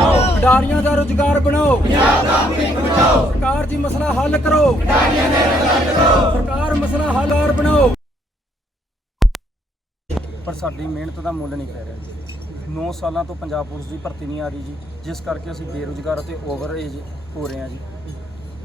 ਬੇਰੁਜ਼ਗਾਰ ਬਣਾਓ। ਪੰਜਾਬ ਦਾ ਭਵਿੱਖ ਬਚਾਓ ਸਰਕਾਰ ਜੀ ਮਸਲਾ ਹੱਲ ਕਰੋ। ਸਰਕਾਰ ਮਸਲਾ ਹੱਲ ਔਰ ਬਣਾਓ। ਪਰ ਸਾਡੀ ਮਿਹਨਤ ਦਾ ਮੁੱਲ ਨਹੀਂ ਪੈ ਰਿਹਾ ਜੀ। 9 ਸਾਲਾਂ ਤੋਂ ਪੰਜਾਬ ਪੁਲਿਸ ਦੀ ਭਰਤੀ ਨਹੀਂ ਆ ਰਹੀ ਜੀ। ਜਿਸ ਕਰਕੇ ਅਸੀਂ ਬੇਰੁਜ਼ਗਾਰ ਅਤੇ ਓਵਰ ਏਜ ਹੋ ਰਹੇ ਹਾਂ ਜੀ।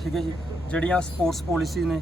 ਠੀਕ ਹੈ ਜੀ? ਜਿਹੜੀਆਂ ਸਪੋਰਟਸ ਪਾਲਿਸੀ ਨੇ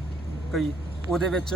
ਕਈ ਉਹਦੇ ਵਿੱਚ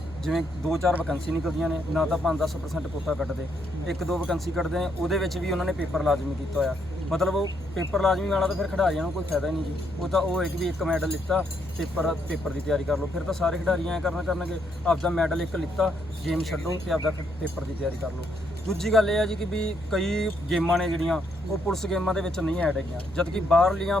ਜਿਵੇਂ 2-4 ਵੈਕੈਂਸੀ ਨਿਕਲਦੀਆਂ ਨੇ ਨਾ ਤਾਂ 5-10% ਕੋਟਾ ਕੱਢਦੇ। ਇੱਕ ਦੋ ਵੈਕੈਂਸੀ ਕੱਢਦੇ ਨੇ ਉਹਦੇ ਵਿੱਚ ਵੀ ਉਹਨਾਂ ਨੇ ਪੇਪਰ ਲਾਜ਼ਮੀ ਕੀਤਾ ਹੋਇਆ। ਮਤਲਬ ਉਹ ਪੇਪਰ ਲਾਜ਼ਮੀ ਵਾਲਾ ਤਾਂ ਫਿਰ ਖਿਡਾਰੀਆਂ ਨੂੰ ਕੋਈ ਫਾਇਦਾ ਹੀ ਨਹੀਂ ਜੀ। ਉਹ ਤਾਂ ਉਹ ਇੱਕ ਵੀ ਇੱਕ ਮੈਡਲ ਲਿੱਤਾ, ਪੇਪਰ ਪੇਪਰ ਦੀ ਤਿਆਰੀ ਕਰ ਲਓ। ਫਿਰ ਤਾਂ ਸਾਰੇ ਖਿਡਾਰੀ ਐਂ ਕਰਨਾ ਕਰਨਗੇ, ਆਪਦਾ ਮੈਡਲ ਇੱਕ ਲਿੱਤਾ, ਗੇਮ ਛੱਡੋ ਤੇ ਆਪਦਾ ਪੇਪਰ ਦੀ ਤਿਆਰੀ ਕਰ ਲਓ। ਦੂਜੀ ਗੱਲ ਇਹ ਹੈ ਜੀ ਕਿ ਵੀ ਕਈ ਗੇਮਾਂ ਨੇ ਜਿਹੜੀਆਂ, ਉਹ ਪੁਲਿਸ ਗੇਮਾਂ ਦੇ ਵਿੱਚ ਨਹੀਂ ਐਡ ਹੈਗੀਆਂ। ਜਦ ਕਿ ਬਾਹਰਲੀਆਂ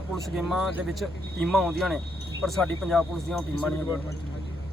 ਪੁਲਿਸ ਗੇਮਾਂ ਦੇ ਵਿੱਚ ਟੀਮਾਂ ਆਉਂਦੀਆਂ ਨੇ, ਪਰ ਸਾਡੀ ਪੰਜਾਬ ਪੁਲਿਸ ਦੀਆਂ ਉਹ ਟੀਮਾਂ ਨਹੀਂ ਹੈਗੀਆਂ।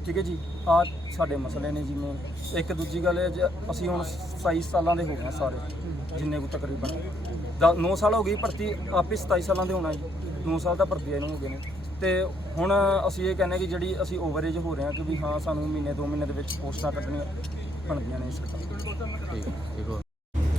ਠੀਕ ਹੈ ਜੀ? ਆ ਸਾਡੇ ਮਸਲੇ ਨੇ ਜਿਵੇਂ ਇੱਕ ਦੂਜੀ ਗੱਲ ਹੈ ਜੇ, ਅਸੀਂ ਹੁਣ 27 ਸਾਲਾਂ ਦੇ ਹੋ ਗਏ ਹਾਂ ਸਾਰੇ, ਜਿੰਨੇ ਕੁ ਤਕਰੀਬਨ। 9 ਸਾਲ ਹੋ ਗਈ ਭਰਤੀ ਆਪੇ 27 ਸਾਲਾਂ ਦੇ ਹੋਣਾ ਜੀ। 9 ਸਾਲ ਦਾ ਭਰਤੀ ਇਹਨੂੰ ਹੋ ਗਏ ਨੇ। ਤੇ ਹੁਣ ਅਸੀਂ ਇਹ ਕਹਿੰਦੇ ਕਿ ਜਿਹੜੀ ਅਸੀਂ ਓਵਰੇਜ ਹੋ ਰਹੇ ਹਾਂ ਕਿ ਵੀ ਹਾਂ ਸਾਨੂੰ ਮਹੀਨੇ 2 ਮਹੀਨੇ ਦੇ ਵਿੱਚ ਪੋਸਟਾਂ ਕੱਢਣੀਆਂ ਬਣਦੀਆਂ ਨੇ ਸਰਕਾਰ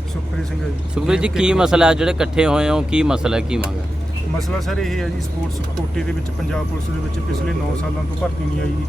ਸੁਖਪ੍ਰੀਤ ਸਿੰਘ ਜੀ। ਸੁਖਬੀਰ ਜੀ ਕੀ ਮਸਲਾ ਹੈ? ਜਿਹੜੇ ਇਕੱਠੇ ਹੋਏ ਹੋ ਕੀ ਮਸਲਾ ਕੀ ਮੰਗ ਹੈ? ਮਸਲਾ ਸਰ ਇਹ ਹੈ ਜੀ ਸਪੋਰਟਸ ਕੋਟੇ ਦੇ ਵਿੱਚ ਪੰਜਾਬ ਪੁਲਿਸ ਦੇ ਵਿੱਚ ਪਿਛਲੇ 9 ਸਾਲਾਂ ਤੋਂ ਭਰਤੀ ਨਹੀਂ ਆਈ। ਜੀ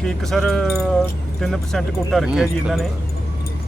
ਕਿ ਇੱਕ ਸਰ 3% ਕੋਟਾ ਰੱਖਿਆ ਜੀ ਇਹਨਾਂ ਨੇ।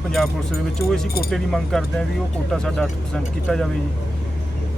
ਪੰਜਾਬ ਪੁਲਿਸ ਦੇ ਵਿੱਚ ਉਹ ਅਸੀਂ ਕੋਟੇ ਦੀ ਮੰਗ ਕਰਦੇ ਹਾਂ ਵੀ ਉਹ ਕੋਟਾ ਸਾਡਾ 8% ਕੀਤਾ ਜਾਵੇ ਜੀ।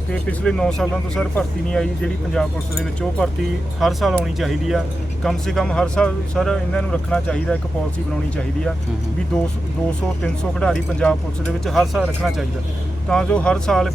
ਤੇ ਪਿਛਲੇ 9 ਸਾਲਾਂ ਤੋਂ ਸਰ ਭਰਤੀ ਨਹੀਂ ਆਈ ਜਿਹੜੀ ਪੰਜਾਬ ਪੁਲਿਸ ਦੇ ਵਿੱਚ ਉਹ ਭਰਤੀ ਹਰ ਸਾਲ ਆਉਣੀ ਚਾਹੀਦੀ ਆ। ਕਮ ਸੇ ਕਮ ਹਰ ਸਾਲ ਸਰ ਇਹਨਾਂ ਨੂੰ ਰੱਖਣਾ ਚਾਹੀਦਾ ਇੱਕ ਪਾਲਿਸੀ ਬਣਾਉਣੀ ਚਾਹੀਦੀ ਆ। ਵੀ 200 200 300 ਖਿਡਾਰੀ ਪੰਜਾਬ ਪੁਲਿਸ ਦੇ ਵਿੱਚ ਹਰ ਸਾਲ ਰੱਖਣਾ ਚਾਹੀਦਾ। ਤਾਂ ਜੋ ਹਰ ਸਾਲ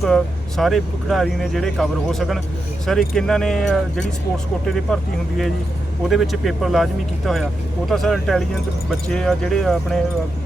ਸਾਰੇ ਖਿਡਾਰੀ ਨੇ ਜਿਹੜੇ ਕਵਰ ਹੋ ਸਕਣ। ਸਰ ਇੱਕ ਇਹਨਾਂ ਨੇ ਜਿਹੜੀ ਸਪੋਰਟਸ ਕੋਟੇ ਦੀ ਭਰਤੀ ਹੁੰਦੀ ਹੈ ਜੀ ਉਹਦੇ ਵਿੱਚ ਪੇਪਰ ਲਾਜ਼ਮੀ ਕੀਤਾ ਹੋਇਆ। ਉਹ ਤਾਂ ਸਰ ਇੰਟੈਲੀਜੈਂਸ ਬੱਚੇ ਆ ਜਿਹੜੇ ਆਪਣੇ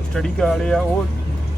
ਸਟੱਡੀ ਵਾਲੇ ਆ ਉਹ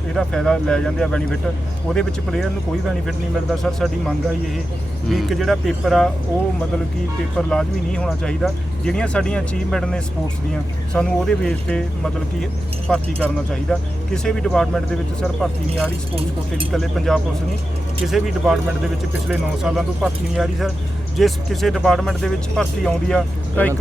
ਇਹਦਾ ਫਾਇਦਾ ਲੈ ਜਾਂਦੇ ਆ ਬੈਨੀਫਿਟ ਉਹਦੇ ਵਿੱਚ ਪਲੇਅਰ ਨੂੰ ਕੋਈ ਬੈਨੀਫਿਟ ਨਹੀਂ ਮਿਲਦਾ। ਸਰ ਸਾਡੀ ਮੰਗ ਆ ਜੀ ਇਹ ਵੀ ਇੱਕ ਜਿਹੜਾ ਪੇਪਰ ਆ ਉਹ ਮਤਲਬ ਕਿ ਪੇਪਰ ਲਾਜ਼ਮੀ ਨਹੀਂ ਹੋਣਾ ਚਾਹੀਦਾ। ਜਿਹੜੀਆਂ ਸਾਡੀਆਂ ਅਚੀਵਮੈਂਟ ਨੇ ਸਪੋਰਟਸ ਦੀਆਂ ਸਾਨੂੰ ਉਹਦੇ ਬੇਸ ਤੇ ਮਤਲਬ ਕਿ ਭਰਤੀ ਕਰਨਾ ਚਾਹੀਦਾ। ਕਿਸੇ ਵੀ ਡਿਪਾਰਟਮੈਂਟ ਦੇ ਵਿੱਚ ਸਰ ਭਰਤੀ ਨਹੀਂ ਆ ਰਹੀ ਸਪੋਰਟਸ ਕੋਟੇ ਦੀ ਇਕੱਲੇ ਪੰਜਾਬ ਪੁਲਿਸ ਨਹੀਂ। ਕਿਸੇ ਵੀ ਡਿਪਾਰਟਮੈਂਟ ਦੇ ਵਿੱਚ ਪਿਛਲੇ 9 ਸਾਲਾਂ ਤੋਂ ਭਰਤੀ ਨਹੀਂ ਆ ਰਹੀ ਸਰ। ਜਿਸ ਕਿਸੇ ਡਿਪਾਰਟਮੈਂਟ ਦੇ ਵਿੱਚ ਭਰਤੀ ਆਉਂਦੀ ਆ ਇੱਕ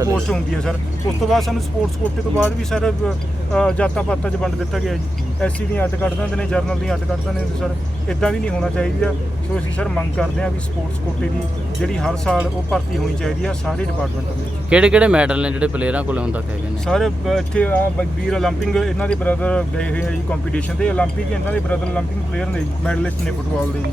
ਪੋਸਟ ਹੁੰਦੀ ਹੈ ਸਰ ਉਸ ਤੋਂ ਬਾਅਦ ਸਾਨੂੰ ਸਪੋਰਟਸ ਕੋਟੇ ਤੋਂ ਬਾਅਦ ਵੀ ਸਰ ਅ, ਜਾਤਾਂ ਪਾਤਾਂ 'ਚ ਵੰਡ ਦਿੱਤਾ ਗਿਆ ਜੀ ਐਸਸੀ ਦੀਆਂ ਅੱਡ ਕੱਢ ਦਿੰਦੇ ਨੇ ਜਰਨਲ ਦੀਆਂ ਅੱਡ ਕੱਢ ਦਿੰਦੇ ਨੇ ਸਰ ਇਦਾਂ ਵੀ ਨਹੀਂ ਹੋਣਾ ਚਾਹੀਦਾ ਸੋ ਅਸੀਂ ਸਰ ਮੰਗ ਕਰਦੇ ਹਾਂ ਵੀ ਸਪੋਰਟਸ ਕੋਟੇ ਦੀ ਜਿਹੜੀ ਹਰ ਸਾਲ ਉਹ ਭਰਤੀ ਹੋਣੀ ਚਾਹੀਦੀ ਆ ਸਾਰੇ ਡਿਪਾਰਟਮੈਂਟਾਂ ਦੇ ਵਿੱਚ ਕਿਹੜੇ ਕਿਹੜੇ ਮੈਡਲ ਨੇ ਜਿਹੜੇ ਪਲੇਅਰਾਂ ਕੋਲ ਹੁਣ ਤੱਕ ਹੈਗੇ ਨੇ ਸਰ ਬ- ਇੱਥੇ ਆ ਬ- ਵੀਰ 올림픽 ਇਹਨਾਂ ਦੇ ਬ੍ਰਦਰ ਗਏ ਹੋਏ ਆ ਜੀ ਕੰਪੀਟੀਸ਼ਨ ਤੇ 올림픽 ਇਹਨਾਂ ਦੇ ਬ੍ਰਦਰ 올림픽 ਪਲੇਅਰ ਨੇ ਜੀ ਮੈਡਲਿਸਟ ਨੇ ਫੁੱਟਬਾਲ ਦੇ ਜੀ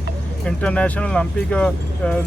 ਇੰਟਰਨੈਸ਼ਨਲ 올림픽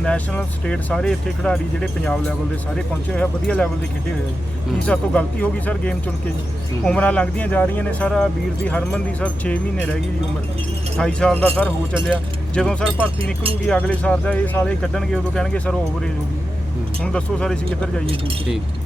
ਨੈਸ਼ਨਲ ਸਟੇਟ ਸਾਰੇ ਇੱਥੇ ਖਿਡਾਰੀ ਜਿਹੜੇ ਪੰਜਾਬ ਲੈਵਲ ਦੇ ਸਾਰੇ ਪਹੁੰਚੇ ਹੋਏ ਆ ਵਧੀਆ ਲੈਵਲ ਦੇ ਖੇਡੇ ਹੋਏ ਆ ਜੀ ਕੀ ਸਾਡੇ ਤੋਂ ਗਲਤੀ ਹੋ ਗਈ ਸਰ ਗੇਮ ਚੁਣ ਕੇ ਜੀ ਹੂੰ। ਉਮਰਾਂ ਲੰਘਦੀਆਂ ਜਾ ਰਹੀਆਂ ਨੇ ਸਰ ਆਹ ਵੀਰ ਦੀ ਹਰਮਨ ਦੀ ਸਰ 6 ਮਹੀਨੇ ਰਹਿ ਗਈ ਜੀ ਉਮਰ 28 ਸਾਲ ਦਾ ਸਰ ਹੋ ਚੱਲਿਆ ਜਦੋਂ ਸਰ ਭਰਤੀ ਨਿਕਲੂਗੀ ਅਗਲੇ ਸਾਲ ਦਾ ਇਹ ਸਾਲ ਇਹ ਕੱਢਣਗੇ ਉਦੋਂ ਕਹਿਣਗੇ ਸਰ ਓਵਰੇਜ ਹੋ ਗਈ ਹੁਣ ਦੱਸੋ ਸਰ ਅਸੀਂ ਕਿੱਧਰ ਜਾਈਏ ਜੀ ਠੀਕ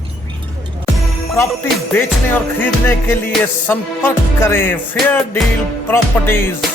प्रॉपर्टी बेचने और खरीदने के लिए संपर्क करें फेयर डील प्रॉपर्टीज